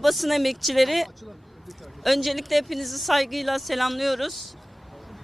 Değerli basın emekçileri, öncelikle hepinizi saygıyla selamlıyoruz.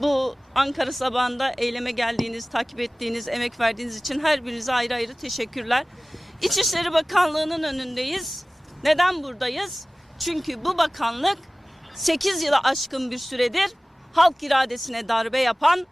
Bu Ankara sabahında eyleme geldiğiniz, takip ettiğiniz, emek verdiğiniz için her birinize ayrı ayrı teşekkürler. İçişleri Bakanlığı'nın önündeyiz. Neden buradayız? Çünkü bu bakanlık 8 yıla aşkın bir süredir halk iradesine darbe yapan,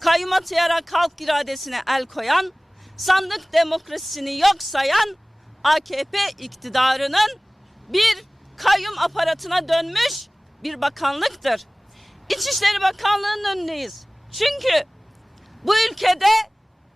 kayyum atayarak halk iradesine el koyan, sandık demokrasisini yok sayan AKP iktidarının bir kayyum aparatına dönmüş bir bakanlıktır. İçişleri Bakanlığı'nın önündeyiz. Çünkü bu ülkede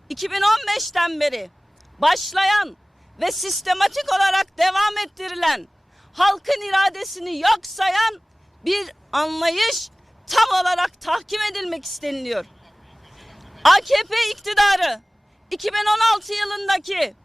2015'ten beri başlayan ve sistematik olarak devam ettirilen halkın iradesini yok sayan bir anlayış tam olarak tahkim edilmek isteniliyor. AKP iktidarı 2016 yılındaki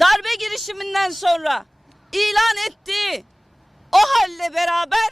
darbe girişiminden sonra ilan ettiği o halle beraber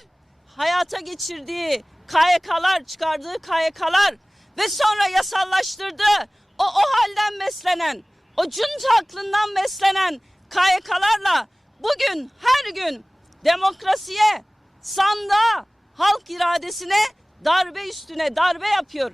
hayata geçirdiği KYK'lar, çıkardığı KYK'lar ve sonra yasallaştırdığı o o halden beslenen, o cunta aklından beslenen KYK'larla bugün her gün demokrasiye, sandığa, halk iradesine darbe üstüne darbe yapıyor.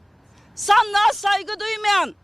Sandığa saygı duymayan,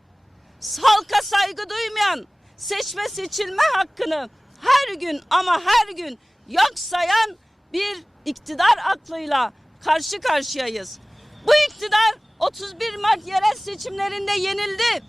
halka saygı duymayan, seçme seçilme hakkını her gün ama her gün yok sayan bir iktidar aklıyla karşı karşıyayız. Bu iktidar 31 Mart yerel seçimlerinde yenildi.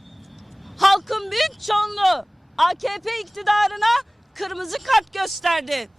Halkın büyük çoğunluğu AKP iktidarına kırmızı kart gösterdi.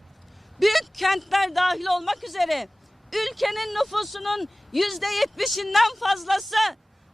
Büyük kentler dahil olmak üzere ülkenin nüfusunun yüzde yetmişinden fazlası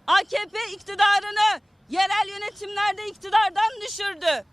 AKP iktidarını yerel yönetimlerde iktidardan düşürdü.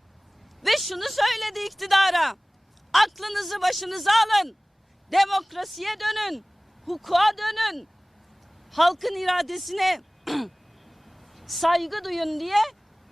Ve şunu söyledi iktidara. Aklınızı başınıza alın. Demokrasiye dönün. Hukuka dönün. Halkın iradesine saygı duyun diye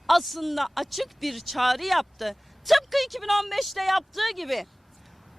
aslında açık bir çağrı yaptı. Tıpkı 2015'te yaptığı gibi.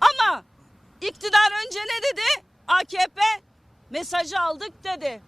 Ama iktidar önce ne dedi? AKP mesajı aldık dedi.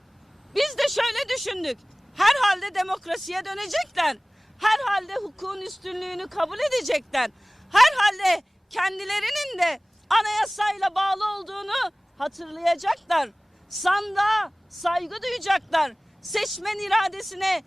Biz de şöyle düşündük. Herhalde demokrasiye dönecekler. Herhalde hukukun üstünlüğünü kabul edecekler. Herhalde kendilerinin de anayasayla bağlı olduğunu hatırlayacaklar. Sandığa saygı duyacaklar. Seçmen iradesine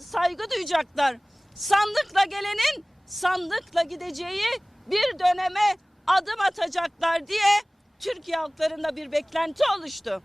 saygı duyacaklar. Sandıkla gelenin sandıkla gideceği bir döneme adım atacaklar diye Türkiye halklarında bir beklenti oluştu.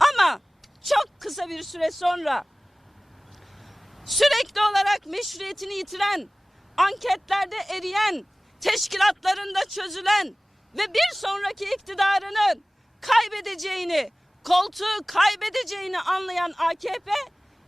Ama çok kısa bir süre sonra sürekli olarak meşruiyetini yitiren, anketlerde eriyen, teşkilatlarında çözülen ve bir sonraki iktidarının kaybedeceğini, koltuğu kaybedeceğini anlayan AKP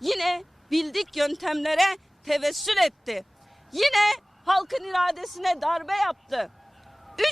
yine bildik yöntemlere tevessül etti. Yine halkın iradesine darbe yaptı.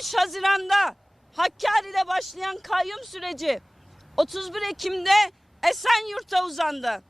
3 Haziran'da Hakkari'de başlayan kayyum süreci 31 Ekim'de Esenyurt'a uzandı.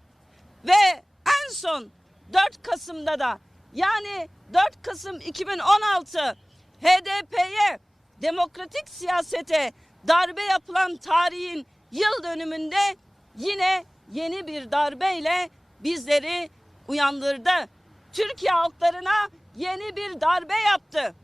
Ve en son 4 Kasım'da da yani 4 Kasım 2016 HDP'ye demokratik siyasete darbe yapılan tarihin yıl dönümünde yine yeni bir darbeyle bizleri uyandırdı. Türkiye halklarına yeni bir darbe yaptı.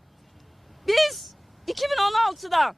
Biz 2016'da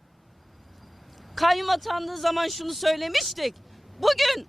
kayyum atandığı zaman şunu söylemiştik. Bugün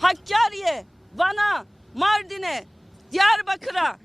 Hakkari'ye, Van'a, Mardin'e, Diyarbakır'a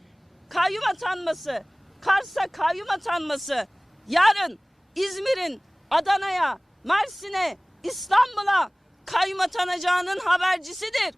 kayyum atanması, Kars'a kayyum atanması, yarın İzmir'in Adana'ya, Mersin'e, İstanbul'a kayyum atanacağının habercisidir.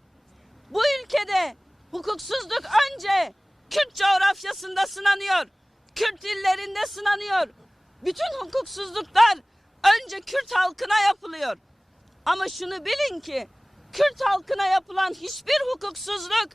Bu ülkede hukuksuzluk önce Kürt coğrafyasında sınanıyor. Kürt dillerinde sınanıyor. Bütün hukuksuzluklar önce Kürt halkına yapılıyor. Ama şunu bilin ki Kürt halkına yapılan hiçbir hukuksuzluk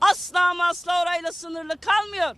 asla ama asla orayla sınırlı kalmıyor.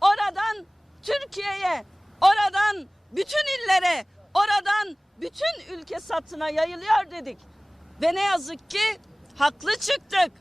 Oradan Türkiye'ye, oradan bütün illere, oradan bütün ülke satına yayılıyor dedik. Ve ne yazık ki haklı çıktık.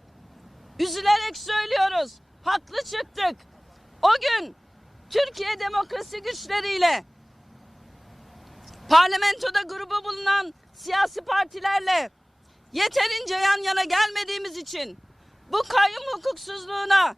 Üzülerek söylüyoruz. Haklı çıktık. O gün Türkiye demokrasi güçleriyle parlamentoda grubu bulunan siyasi partilerle yeterince yan yana gelmediğimiz için bu kayyum hukuksuzluğuna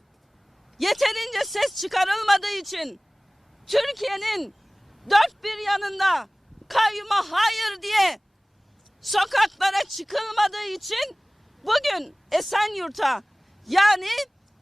yeterince ses çıkarılmadığı için Türkiye'nin dört bir yanında kayyuma hayır diye sokaklara çıkılmadığı için bugün Esenyurt'a yani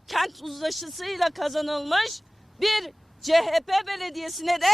kent uzlaşısıyla kazanılmış bir CHP belediyesine de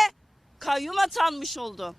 kayyum atanmış oldu.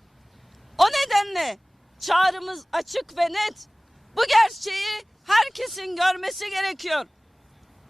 O nedenle çağrımız açık ve net. Bu gerçeği herkesin görmesi gerekiyor.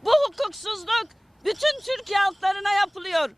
Bu hukuksuzluk bütün Türkiye halklarına yapılıyor.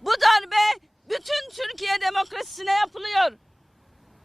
Bu darbe bütün Türkiye demokrasisine yapılıyor.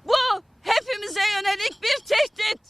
Bu hepimize yönelik bir tehdit.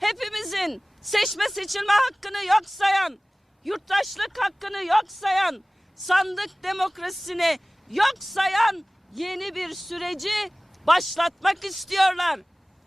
Hepimizin seçme seçilme hakkını yok sayan, yurttaşlık hakkını yok sayan, sandık demokrasisini yok sayan yeni bir süreci başlatmak istiyorlar.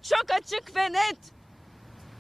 Çok açık ve net.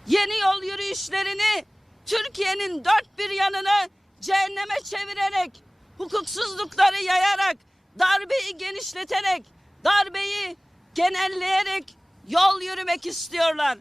Yeni yol yürüyüşlerini Türkiye'nin dört bir yanını cehenneme çevirerek, hukuksuzlukları yayarak, darbeyi genişleterek, darbeyi genelleyerek yol yürümek istiyorlar.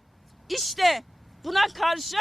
İşte buna karşı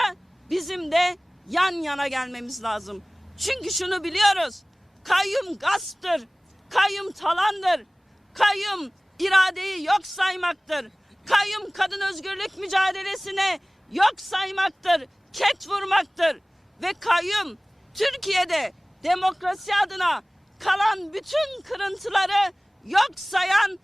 bizim de yan yana gelmemiz lazım. Çünkü şunu biliyoruz. Kayyum gasptır. Kayyum talandır. Kayyum iradeyi yok saymaktır. Kayyum kadın özgürlük mücadelesine yok saymaktır. Ket vurmaktır. Ve kayyum Türkiye'de demokrasi adına kalan bütün kırıntıları yok sayan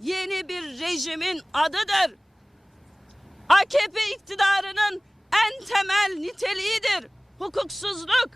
yeni bir rejimin adıdır. AKP iktidarının en temel niteliğidir. Hukuksuzluk.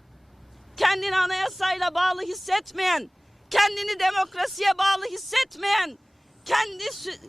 Kendini anayasayla bağlı hissetmeyen, kendini demokrasiye bağlı hissetmeyen, kendi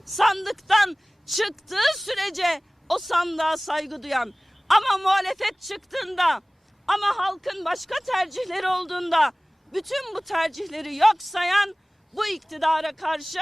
sandıktan çıktığı sürece o sandığa saygı duyan ama muhalefet çıktığında ama halkın başka tercihleri olduğunda bütün bu tercihleri yok sayan bu iktidara karşı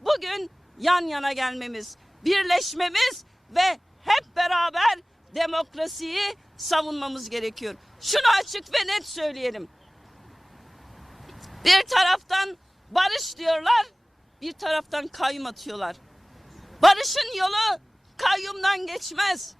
bugün yan yana gelmemiz, birleşmemiz ve hep beraber demokrasiyi savunmamız gerekiyor. Şunu açık ve net söyleyelim. Bir taraftan barış diyorlar, bir taraftan kayyum atıyorlar. Barışın yolu kayyumdan geçmez.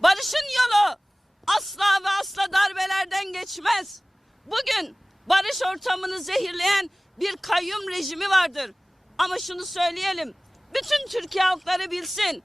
Barışın yolu asla ve asla darbelerden geçmez. Bugün barış ortamını zehirleyen bir kayyum rejimi vardır. Ama şunu söyleyelim. Bütün Türkiye halkları bilsin.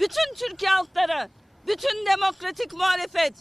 Bütün Türkiye halkları, bütün demokratik muhalefet,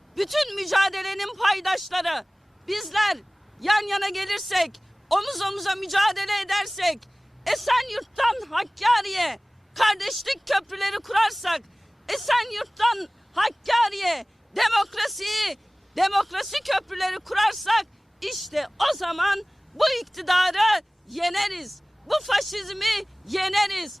bütün mücadelenin paydaşları bizler yan yana gelirsek, omuz omuza mücadele edersek, Esenyurt'tan Hakkari'ye kardeşlik köprüleri kurarsak, Esenyurt'tan Hakkari'ye demokrasiyi, demokrasi köprüleri kurarsak işte o zaman bu iktidarı yeneriz. Bu faşizmi yeneriz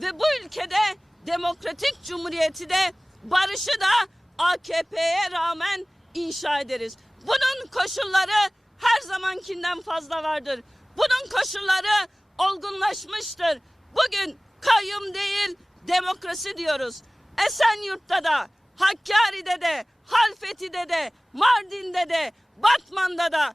ve bu ülkede demokratik cumhuriyeti de barışı da AKP'ye rağmen inşa ederiz. Bunun koşulları her zamankinden fazla vardır. Bunun koşulları olgunlaşmıştır. Bugün kayyum değil demokrasi diyoruz. Esenyurt'ta da, Hakkari'de de, Halfeti'de de, Mardin'de de, Batman'da da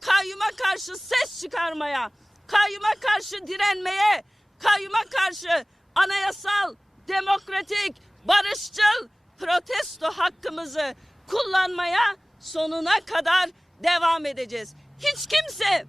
kayyuma karşı ses çıkarmaya, kayyuma karşı direnmeye, kayyuma karşı anayasal, demokratik, barışçıl protesto hakkımızı kullanmaya sonuna kadar devam edeceğiz. Hiç kimse,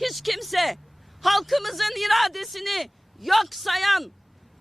hiç kimse halkımızın iradesini yok sayan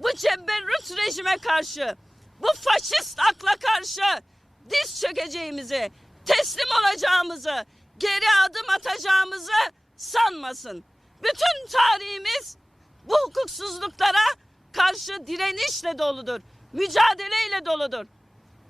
bu cebberrut rejime karşı, bu faşist akla karşı diz çökeceğimizi, teslim olacağımızı, geri adım atacağımızı sanmasın. Bütün tarihimiz bu hukuksuzluklara karşı direnişle doludur. Mücadeleyle doludur.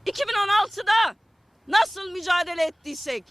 2016'da nasıl mücadele ettiysek,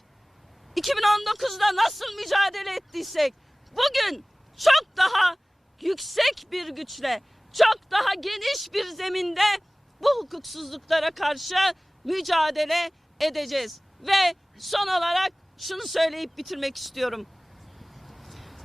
2019'da nasıl mücadele ettiysek, bugün çok daha yüksek bir güçle, çok daha geniş bir zeminde bu hukuksuzluklara karşı mücadele edeceğiz. Ve son olarak şunu söyleyip bitirmek istiyorum.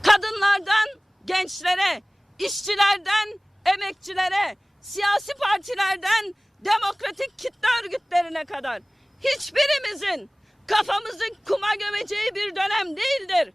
Kadınlardan gençlere, işçilerden emekçilere, siyasi partilerden demokratik kitle örgütlerine kadar hiçbirimizin kafamızın kuma gömeceği bir dönem değildir.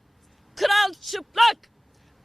Kral çıplak,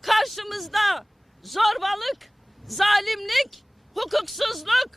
karşımızda zorbalık, zalimlik, hukuksuzluk,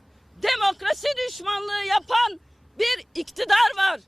demokrasi düşmanlığı yapan bir iktidar var.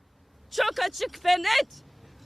Çok açık ve net.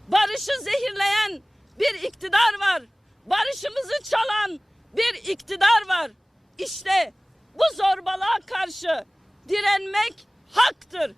Barışı zehirleyen bir iktidar var. Barışımızı çalan bir iktidar var. İşte bu zorbalığa karşı direnmek haktır.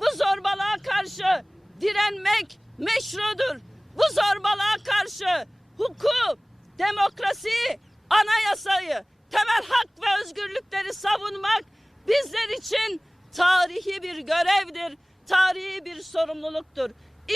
Bu zorbalığa karşı direnmek meşrudur. Bu zorbalığa karşı hukuku, demokrasiyi, anayasayı, temel hak ve özgürlükleri savunmak bizler için tarihi bir görevdir, tarihi bir sorumluluktur.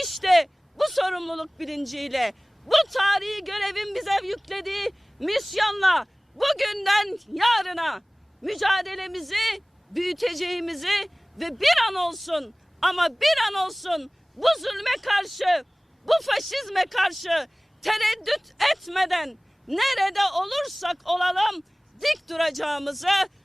İşte bu sorumluluk bilinciyle, bu tarihi görevin bize yüklediği misyonla bugünden yarına mücadelemizi büyüteceğimizi ve bir an olsun ama bir an olsun bu zulme karşı, bu faşizme karşı tereddüt etmeden nerede olursak olalım dik duracağımızı,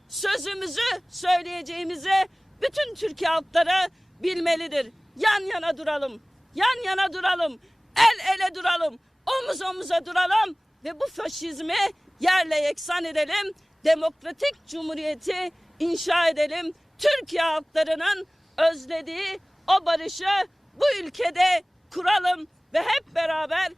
sözümüzü söyleyeceğimizi bütün Türkiye halkları bilmelidir. Yan yana duralım, yan yana duralım, el ele duralım, omuz omuza duralım ve bu faşizmi yerle yeksan edelim. Demokratik cumhuriyeti inşa edelim. Türkiye halklarının özlediği o barışı bu ülkede kuralım ve hep beraber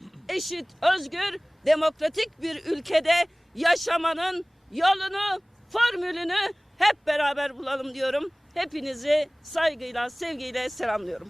eşit, özgür, demokratik bir ülkede yaşamanın yolunu, formülünü hep beraber bulalım diyorum. Hepinizi saygıyla, sevgiyle selamlıyorum.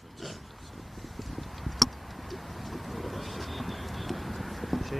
Şey,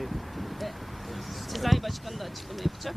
Sezai Başkan da açıklama yapacak.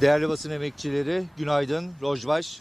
değerli basın emekçileri, günaydın, Rojbaş.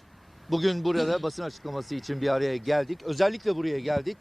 Bugün burada basın açıklaması için bir araya geldik. Özellikle buraya geldik.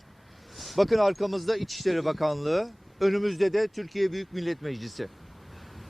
Bakın arkamızda İçişleri Bakanlığı, önümüzde de Türkiye Büyük Millet Meclisi.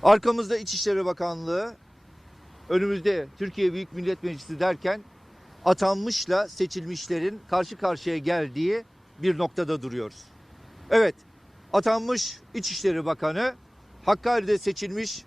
Arkamızda İçişleri Bakanlığı, önümüzde Türkiye Büyük Millet Meclisi derken atanmışla seçilmişlerin karşı karşıya geldiği bir noktada duruyoruz. Evet, atanmış İçişleri Bakanı Hakkari'de seçilmiş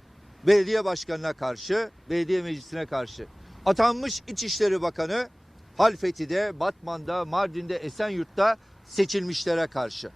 belediye başkanına karşı, belediye meclisine karşı. Atanmış İçişleri Bakanı Halfeti'de, Batman'da, Mardin'de, Esenyurt'ta seçilmişlere karşı.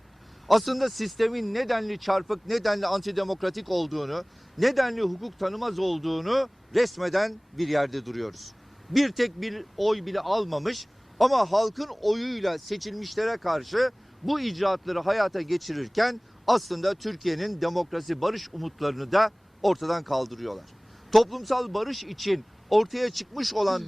Aslında sistemin nedenli çarpık, nedenli antidemokratik olduğunu, nedenli hukuk tanımaz olduğunu resmeden bir yerde duruyoruz. Bir tek bir oy bile almamış ama halkın oyuyla seçilmişlere karşı bu icraatları hayata geçirirken aslında Türkiye'nin demokrasi barış umutlarını da ortadan kaldırıyorlar. Toplumsal barış için ortaya çıkmış olan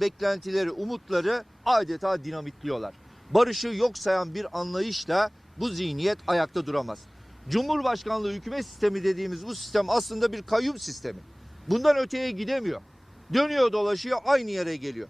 beklentileri, umutları adeta dinamitliyorlar. Barışı yok sayan bir anlayışla bu zihniyet ayakta duramaz. Cumhurbaşkanlığı hükümet sistemi dediğimiz bu sistem aslında bir kayyum sistemi. Bundan öteye gidemiyor. Dönüyor dolaşıyor aynı yere geliyor.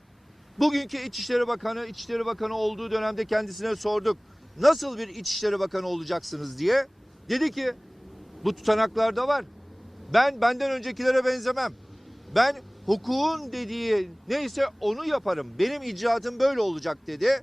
Bugünkü İçişleri Bakanı, İçişleri Bakanı olduğu dönemde kendisine sorduk. Nasıl bir İçişleri Bakanı olacaksınız diye. Dedi ki bu tutanaklarda var. Ben benden öncekilere benzemem. Ben hukukun dediği neyse onu yaparım. Benim icraatım böyle olacak dedi.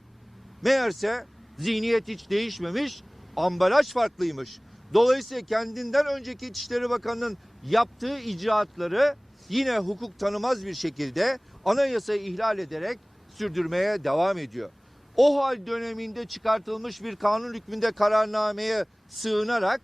Meğerse zihniyet hiç değişmemiş, ambalaj farklıymış. Dolayısıyla kendinden önceki İçişleri Bakanı'nın yaptığı icraatları yine hukuk tanımaz bir şekilde anayasayı ihlal ederek sürdürmeye devam ediyor. O hal döneminde çıkartılmış bir kanun hükmünde kararnameye sığınarak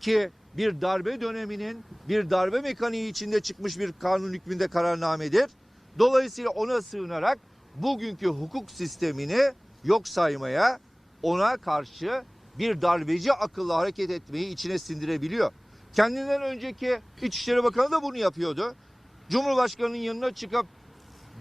ki bir darbe döneminin bir darbe mekaniği içinde çıkmış bir kanun hükmünde kararnamedir. Dolayısıyla ona sığınarak bugünkü hukuk sistemini yok saymaya, ona karşı bir darbeci akılla hareket etmeyi içine sindirebiliyor. Kendinden önceki İçişleri Bakanı da bunu yapıyordu. Cumhurbaşkanının yanına çıkıp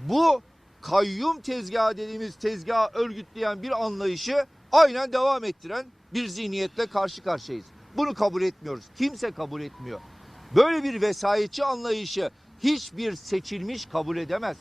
bu kayyum tezgahı dediğimiz tezgahı örgütleyen bir anlayışı aynen devam ettiren bir zihniyetle karşı karşıyayız. Bunu kabul etmiyoruz. Kimse kabul etmiyor. Böyle bir vesayetçi anlayışı hiçbir seçilmiş kabul edemez.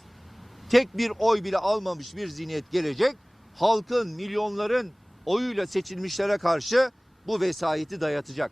Tek bir oy bile almamış bir zihniyet gelecek. Halkın, milyonların oyuyla seçilmişlere karşı bu vesayeti dayatacak.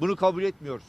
Bunu kabul etmiyoruz.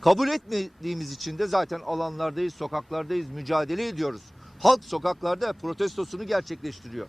Kabul etmediğimiz için de zaten alanlardayız, sokaklardayız, mücadele ediyoruz. Halk sokaklarda protestosunu gerçekleştiriyor.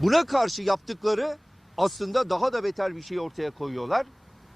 Buna karşı yaptıkları aslında daha da beter bir şey ortaya koyuyorlar.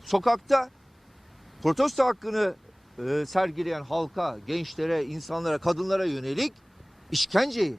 Sokakta protesto hakkını e, sergileyen halka, gençlere, insanlara, kadınlara yönelik işkenceyi,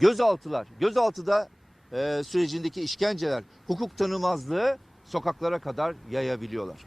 gözaltılar, gözaltıda e, sürecindeki işkenceler, hukuk tanımazlığı sokaklara kadar yayabiliyorlar.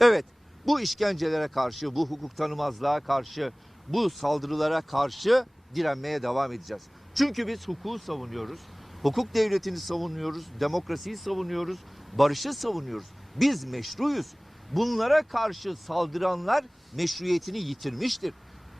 Evet, bu işkencelere karşı, bu hukuk tanımazlığa karşı, bu saldırılara karşı direnmeye devam edeceğiz. Çünkü biz hukuku savunuyoruz. Hukuk devletini savunuyoruz, demokrasiyi savunuyoruz, barışı savunuyoruz. Biz meşruyuz. bunlara karşı saldıranlar meşruiyetini yitirmiştir.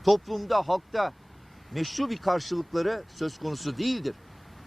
Toplumda, halkta meşru bir karşılıkları söz konusu değildir.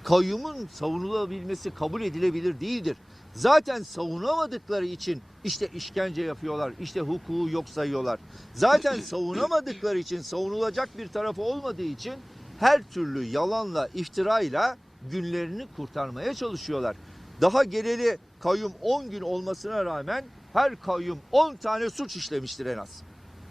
Kayyumun savunulabilmesi kabul edilebilir değildir. Zaten savunamadıkları için işte işkence yapıyorlar, işte hukuku yok sayıyorlar. Zaten savunamadıkları için, savunulacak bir tarafı olmadığı için her türlü yalanla, iftirayla günlerini kurtarmaya çalışıyorlar. Daha geleli kayyum 10 gün olmasına rağmen her kayyum 10 tane suç işlemiştir en az.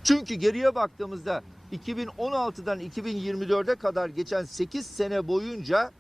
Çünkü geriye baktığımızda 2016'dan 2024'e kadar geçen 8 sene boyunca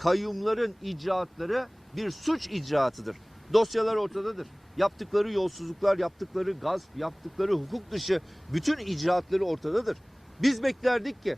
kayyumların icraatları bir suç icraatıdır. Dosyalar ortadadır. Yaptıkları yolsuzluklar, yaptıkları gasp, yaptıkları hukuk dışı bütün icraatları ortadadır. Biz beklerdik ki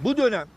bu dönem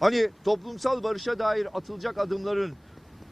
hani toplumsal barışa dair atılacak adımların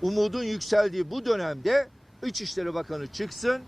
umudun yükseldiği bu dönemde İçişleri Bakanı çıksın,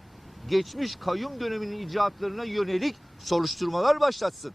geçmiş kayyum döneminin icraatlarına yönelik soruşturmalar başlatsın.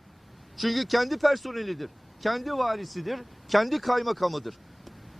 Çünkü kendi personelidir, kendi valisidir, kendi kaymakamıdır.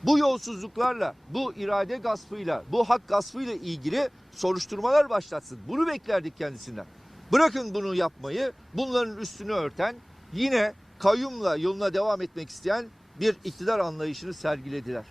Bu yolsuzluklarla, bu irade gaspıyla, bu hak gaspıyla ilgili soruşturmalar başlatsın. Bunu beklerdik kendisinden. Bırakın bunu yapmayı, bunların üstünü örten, yine kayyumla yoluna devam etmek isteyen bir iktidar anlayışını sergilediler.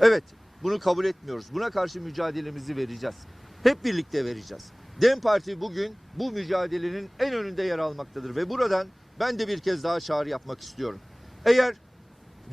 Evet, bunu kabul etmiyoruz. Buna karşı mücadelemizi vereceğiz. Hep birlikte vereceğiz. DEM Parti bugün bu mücadelenin en önünde yer almaktadır ve buradan ben de bir kez daha çağrı yapmak istiyorum. Eğer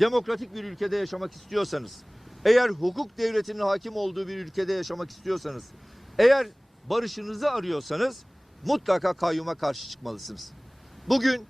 demokratik bir ülkede yaşamak istiyorsanız, eğer hukuk devletinin hakim olduğu bir ülkede yaşamak istiyorsanız, eğer barışınızı arıyorsanız mutlaka kayyuma karşı çıkmalısınız. Bugün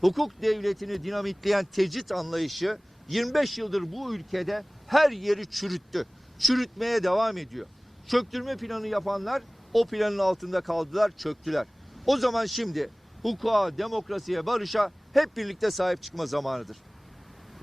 hukuk devletini dinamitleyen tecrit anlayışı 25 yıldır bu ülkede her yeri çürüttü. Çürütmeye devam ediyor. Çöktürme planı yapanlar o planın altında kaldılar, çöktüler. O zaman şimdi hukuka, demokrasiye, barışa hep birlikte sahip çıkma zamanıdır.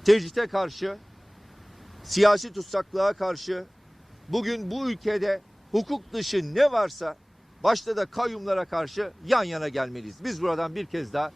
Tecrite karşı, siyasi tutsaklığa karşı bugün bu ülkede hukuk dışı ne varsa başta da kayyumlara karşı yan yana gelmeliyiz. Biz buradan bir kez daha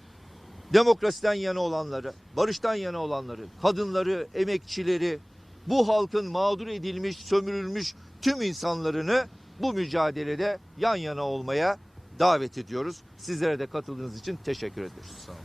demokrasiden yana olanları, barıştan yana olanları, kadınları, emekçileri, bu halkın mağdur edilmiş, sömürülmüş tüm insanlarını bu mücadelede yan yana olmaya davet ediyoruz. Sizlere de katıldığınız için teşekkür ediyoruz. Sağ olun.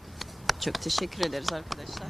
Çok teşekkür ederiz arkadaşlar.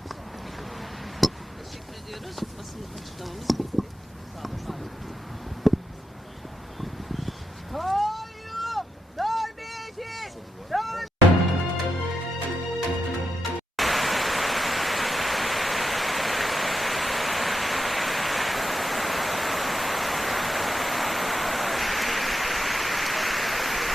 Teşekkür ediyoruz. Basın açıklamamız bitti.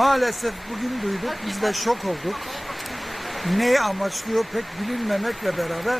Maalesef bugün duyduk, biz de şok olduk. Neyi amaçlıyor pek bilinmemekle beraber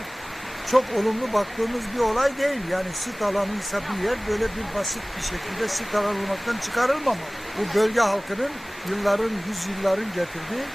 çok olumlu baktığımız bir olay değil. Yani sit alanıysa bir yer böyle bir basit bir şekilde sit alanı olmaktan çıkarılmamalı. Bu bölge halkının yılların, yüzyılların getirdiği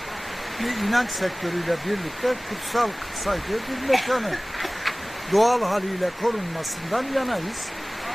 bir inanç sektörüyle birlikte kutsal saydığı bir mekanı. Doğal haliyle korunmasından yanayız.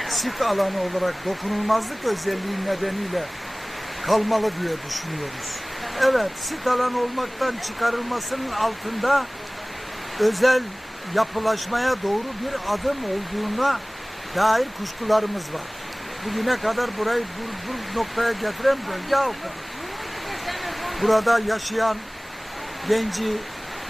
Sit alanı olarak dokunulmazlık özelliği nedeniyle kalmalı diye düşünüyoruz. Evet, sit alanı olmaktan çıkarılmasının altında özel yapılaşmaya doğru bir adım olduğuna dair kuşkularımız var. Bugüne kadar burayı bu, bu noktaya getiren bölge. Burada yaşayan genci,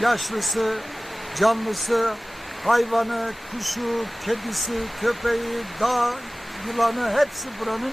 yaşlısı, canlısı, hayvanı, kuşu, kedisi, köpeği, dağ, yılanı hepsi buranın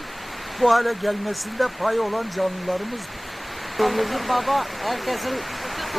bu hale gelmesinde payı olan canlılarımızdır. Huzur Baba herkesin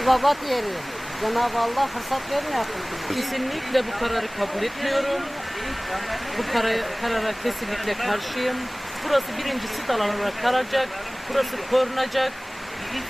ibadet yeri. Cenab-ı Allah fırsat vermiyor. Kesinlikle bu kararı kabul etmiyorum. Bu karara, karara kesinlikle karşıyım. Burası birinci sit alanı olarak kalacak. Burası korunacak.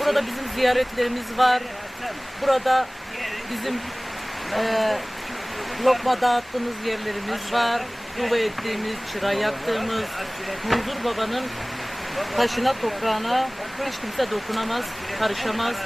Burada bizim ziyaretlerimiz var. Burada bizim eee lokma dağıttığımız yerlerimiz var. Yuva ettiğimiz, çıra yaktığımız, Huzur Baba'nın taşına, toprağına hiç kimse dokunamaz, karışamaz.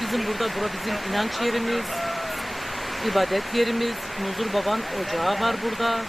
Bizim burada, bura bizim inanç yerimiz, ibadet yerimiz. Muzur Baban ocağı var burada.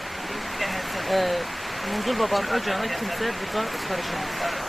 Ee, Muzur Baban ocağına kimse burada karışamaz.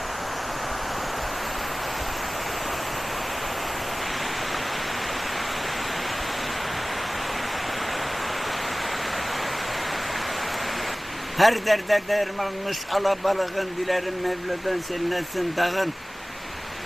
Her derde dermanmış alabalığın dilerim Mevla'dan selinlesin dağın.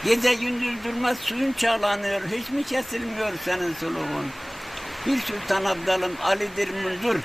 Gece gündüz durmaz suyun çağlanıyor, hiç mi kesilmiyor senin suluğun? Bir sultan abdalım Ali'dir mundur,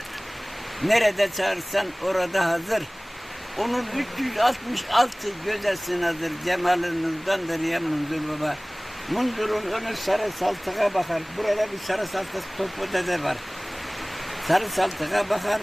nerede çağırsan orada hazır. Onun 366 göze sınavdır, cemalın nurdandır ya mundur baba. Mundurun önü sarı saltığa bakar, burada bir sarı saltık topu dede var. Sarı saltığa bakar,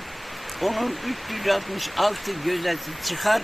onun 366 gözesi çıkar.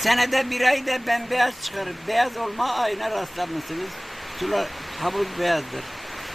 Senede bir ayda bembeyaz çıkar. Beyaz olma ayna rastlamışsınız. Sular havuz beyazdır.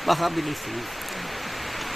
Bakabilirsiniz.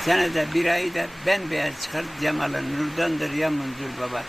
Senede bir ayda bembeyaz çıkar. Cemal'in nurdandır ya Munzur Baba.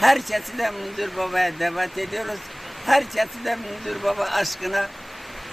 Herkesi de Munzur Baba'ya davet ediyoruz. Herkesi de Munzur Baba aşkına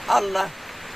Allah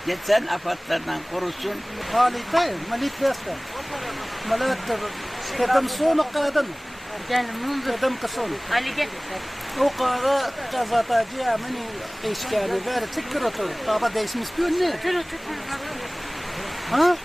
geçen afatlardan korusun. Halitayım, Malik Vestel. Malat kadın. Gel mundur. Kadam kason. Ali gel. O kadar kazatacı amini eşkali ver tıkırıtı. Taba değişmiş bir ne? Tür tür. Ha?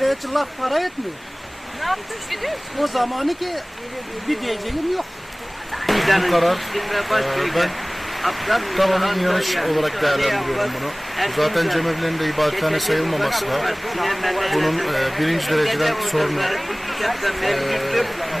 Ve hiç laf para etmiyor. Ne yaptın gidiyorsun? O zamanı ki bir diyeceğim yok. Bu karar, ben tamamen inanış olarak değerlendiriyorum bunu. Zaten cemevlerinin de ibadethane sayılmaması da bunun e, birinci dereceden sorunu. E,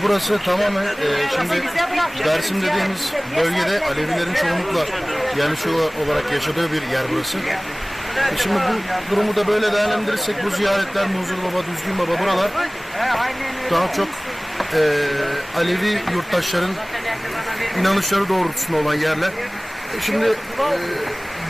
burası tamamen e, şimdi Dersim dediğimiz bölgede Alevilerin çoğunlukla yerleşik olarak yaşadığı bir yer burası. E, Şimdi bu durumu da böyle değerlendirirsek bu ziyaretler Muzur Baba, Düzgün Baba buralar daha çok e, Alevi yurttaşların inanışları doğrultusunda olan yerler. Şimdi e,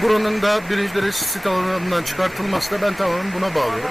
buranın da birinci derece sit alanından çıkartılması da ben tamamen buna bağlıyorum.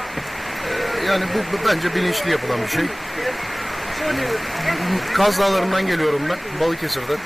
E, yani bu, bu bence bilinçli yapılan bir şey. Kaz Dağları'ndan geliyorum ben, Balıkesir'den.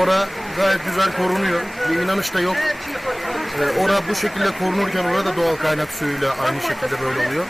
Ora gayet güzel korunuyor. Bir inanış da yok. E, ora bu şekilde korunurken orada doğal kaynak suyuyla aynı şekilde böyle oluyor.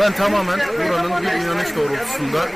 Ben tamamen buranın bir inanış doğrultusunda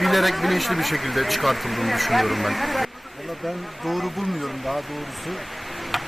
bilerek bilinçli bir şekilde çıkartıldığını düşünüyorum ben. Valla ben doğru bulmuyorum daha doğrusu.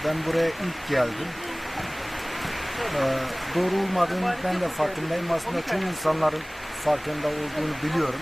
Ben buraya ilk geldim. Ee, doğru olmadığını ben de farkındayım. Aslında çoğu insanların farkında olduğunu biliyorum.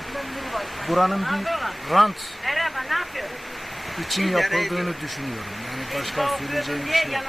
Buranın bir rant için yapıldığını düşünüyorum. Yani başka söyleyeceğim bir şey yok.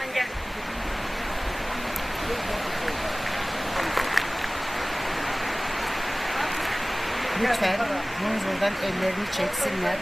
Lütfen Munzur'dan ellerini çeksinler.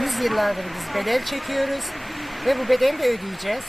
Yüz yıllardır biz bedel çekiyoruz ve bu bedeli de ödeyeceğiz.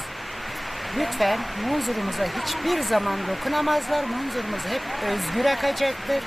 Lütfen Munzur'umuza hiçbir zaman dokunamazlar. Munzur'umuz hep özgür akacaktır.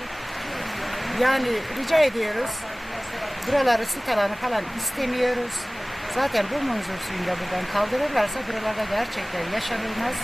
Yani rica ediyoruz. Buraları sit alanı falan istemiyoruz. Zaten bu munzur suyunu da buradan kaldırırlarsa buralarda gerçekten yaşanılmaz.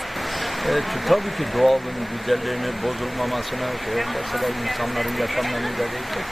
Evet, tabii ki doğalın güzelliğini bozulmamasına, şey, mesela insanların yaşamlarını da değişecek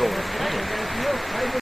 doğru.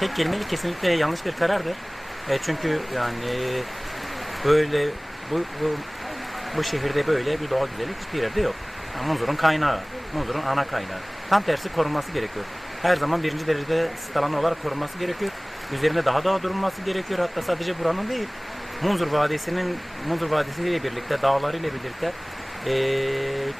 Tek kelimeyle kesinlikle yanlış bir karardır. E, çünkü yani böyle bu, bu bu şehirde böyle bir doğal güzellik hiçbir yerde yok. Yani Munzur'un kaynağı, Munzur'un ana kaynağı. Tam tersi korunması gerekiyor. Her zaman birinci derecede sit olarak korunması gerekiyor. Üzerine daha daha durulması gerekiyor. Hatta sadece buranın değil, Munzur Vadisi'nin Munzur Vadisi ile birlikte, dağları ile birlikte eee,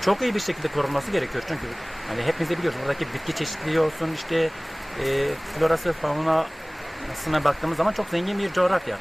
çok iyi bir şekilde korunması gerekiyor. Çünkü hani hepimiz de biliyoruz buradaki bitki çeşitliliği olsun işte e, florası, faunasına baktığımız zaman çok zengin bir coğrafya.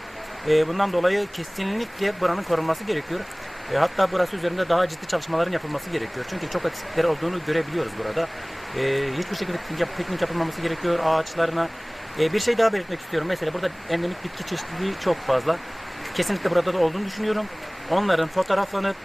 E, bundan dolayı kesinlikle buranın korunması gerekiyor. E, hatta burası üzerinde daha ciddi çalışmaların yapılması gerekiyor. Çünkü çok eksikleri olduğunu görebiliyoruz burada. E, hiçbir şekilde piknik, yap- piknik yapılmaması gerekiyor ağaçlarına. E, bir şey daha belirtmek istiyorum. Mesela burada endemik bitki çeşitliliği çok fazla. Kesinlikle burada da olduğunu düşünüyorum. Onların fotoğraflanıp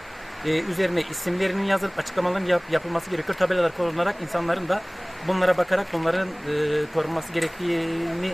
e, üzerine isimlerinin yazılıp açıklamaların yap- yapılması gerekiyor. Tabelalar korunarak insanların da bunlara bakarak bunların e, korunması gerektiğini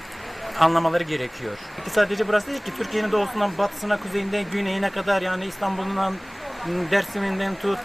anlamaları gerekiyor. Peki sadece burası değil ki Türkiye'nin doğusundan batısına, kuzeyinden, güneyine kadar yani İstanbul'dan, m, Dersim'inden tut,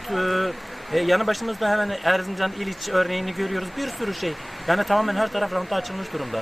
e, e, yanı başımızda hemen Erzincan, İliç örneğini görüyoruz. Bir sürü şey. Yani tamamen her taraf ranta açılmış durumda.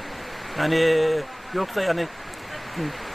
Yani yoksa yani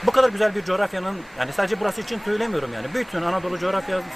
bu kadar güzel bir coğrafyanın yani sadece burası için söylemiyorum yani bütün Anadolu coğrafyasının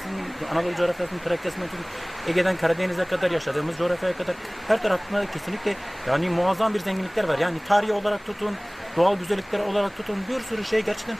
Anadolu coğrafyasının Trakya'sından tutun Ege'den Karadeniz'e kadar yaşadığımız coğrafyaya kadar her tarafında kesinlikle yani muazzam bir zenginlikler var. Yani tarihi olarak tutun, doğal güzellikler olarak tutun bir sürü şey gerçekten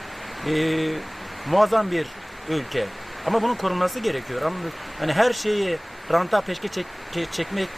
eee, muazzam bir ülke. Ama bunun korunması gerekiyor. Ama hani her şeyi ranta peşke çek- çekmek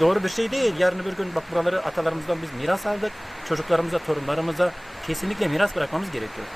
doğru bir şey değil. Yarın öbür gün bak buraları atalarımızdan biz miras aldık. Çocuklarımıza, torunlarımıza kesinlikle miras bırakmamız gerekiyor.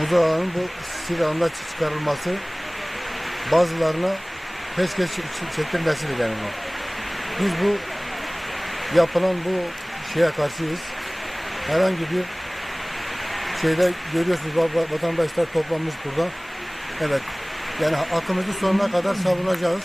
Muzağının bu sit alanında çıkarılması bazılarına peşkeş çektirmesidir yani bu. Biz bu yapılan bu şeye karşıyız. Herhangi bir şeyde görüyorsunuz va- vatandaşlar toplanmış burada. Evet. Yani hakkımızı sonuna kadar savunacağız.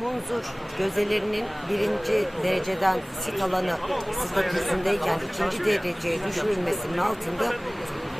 Munzur gözelerinin birinci dereceden sit alanı statüsündeyken ikinci dereceye düşürülmesinin altında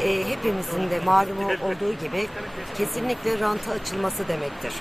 e, hepimizin de malumu olduğu gibi kesinlikle ranta açılması demektir.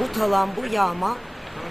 Bu talan, bu yağma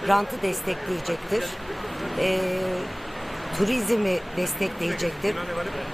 rantı destekleyecektir. E, turizmi destekleyecektir.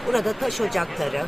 Burada taş ocakları,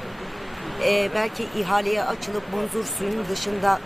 e, belki ihaleye açılıp Munzur suyun dışında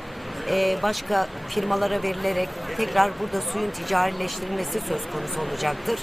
e, başka firmalara verilerek tekrar burada suyun ticarileştirilmesi söz konusu olacaktır.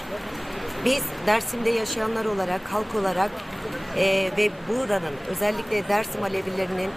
Biz Dersim'de yaşayanlar olarak, halk olarak e, ve buranın özellikle Dersim Alevilerinin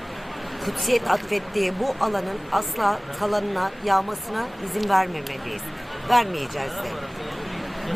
kutsiyet atfettiği bu alanın asla talanına, yağmasına izin vermemeliyiz. Vermeyeceğiz de.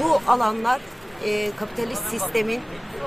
Bu alanlar e, kapitalist sistemin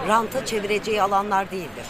ranta çevireceği alanlar değildir.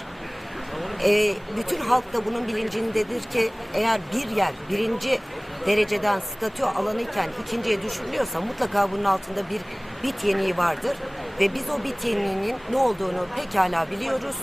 E, bütün halk da bunun bilincindedir ki eğer bir yer birinci dereceden statü alanı iken ikinciye düşürülüyorsa mutlaka bunun altında bir bit yeniği vardır. Ve biz o bit yeniğinin ne olduğunu pekala biliyoruz.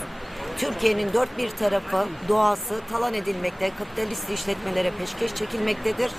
Türkiye'nin dört bir tarafı doğası talan edilmekte, kapitalist işletmelere peşkeş çekilmektedir.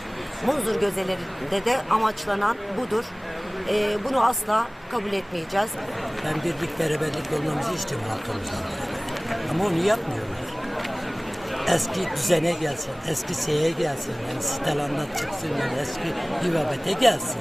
Munzur gözelerinde de amaçlanan budur. E, bunu asla kabul etmeyeceğiz. Ben birlik beraberlik olmamızı istiyorum halkımızdan. Ama onu yapmıyorlar. Eski düzene gelsin, eski şeye gelsin, yani sitelandan çıksın, yani eski hivabete gelsin.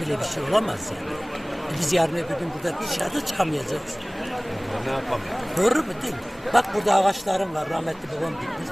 Böyle bir şey olamaz yani. E Biz yarın öbür gün burada dışarıda çıkamayacağız. Ne yapalım? Doğru mu değil mi? Bak burada ağaçlarım var, rahmetli babam dikmiş.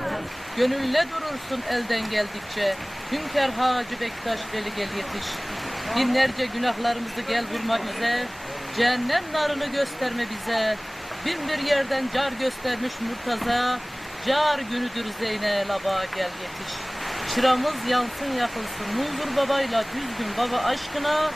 Gönülle durursun elden geldikçe. Hünkar Hacı Bektaş Veli gel yetiş. Binlerce günahlarımızı gel vurma bize. Cehennem narını gösterme bize. Bin bir yerden car göstermiş Murtaza. Car günüdür Zeynel Aba gel yetiş. Çıramız yansın yakılsın Munzur babayla düzgün baba aşkına.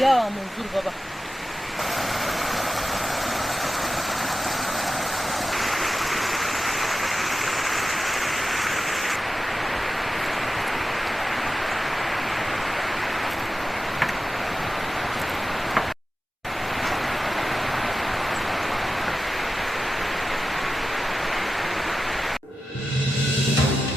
Ya Munzur baba.